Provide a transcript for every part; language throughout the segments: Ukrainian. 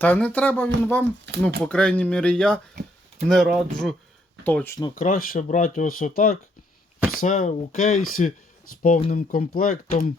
Та не треба він вам, ну, по крайній мірі, я не раджу точно. Краще брати ось отак. Все у кейсі з повним комплектом.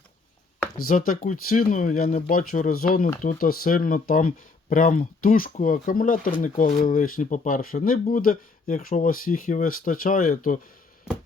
За таку ціну я не бачу резону тут сильно там прям тушку. Акумулятор ніколи лишній, по-перше, не буде. Якщо у вас їх і вистачає, то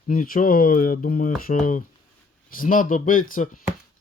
нічого, я думаю, що знадобиться.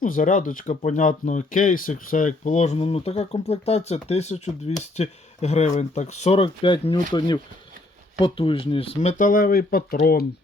Ну, зарядочка, понятно, кейсик, все як положено. Ну, така комплектація 1200 гривень. Так, 45 ньютонів потужність, металевий патрон,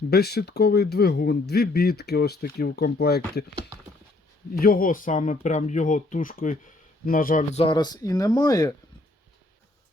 безщитковий двигун, дві бітки ось такі в комплекті. Його саме, прям його тушкою, на жаль, зараз і немає.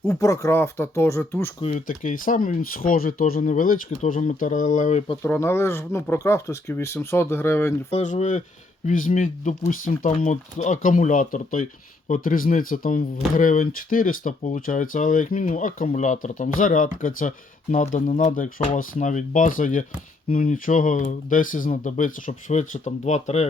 У Прокрафта теж тушкою такий самий, він схожий, теж невеличкий, теж металевий патрон. Але ж ну, прокрафтовський 800 гривень. Але ж ви візьміть, допустим, там от акумулятор, той, от різниця там в гривень 400 виходить, але як мінімум акумулятор, там зарядка ця надо, не надо, якщо у вас навіть база є, ну нічого, десь і знадобиться, щоб швидше там 2-3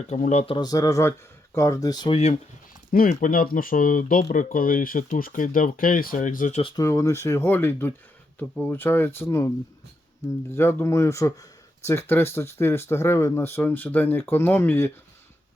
акумулятора заряджати кожен своїм. Ну і понятно, що добре, коли ще тушка йде в кейс, а як зачастую вони ще й голі йдуть, то виходить, ну, я думаю, що цих 300-400 гривень на сьогоднішній день економії,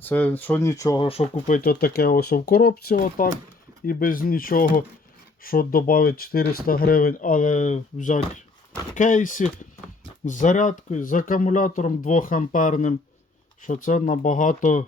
це що нічого, що купити отаке ось в коробці, отак, і без нічого, що додати 400 гривень, але взяти в кейсі з зарядкою, з акумулятором 2 амперним, що це набагато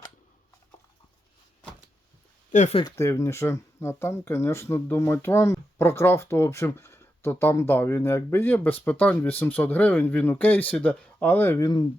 ефективніше. А там, звісно, думать вам про крафту, в общем, то там да, він якби є, без питань 800 гривень, він у кейсі йде, але він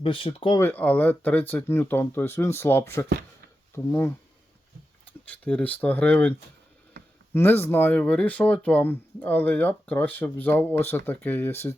безщитковий, але 30 ньютон, тобто він слабший. Тому 400 гривень. Не знаю, вирішувати вам, але я б краще взяв ось такий, якщо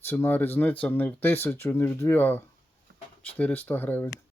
ціна різниця не в тисячу, не в 2, а 400 гривень.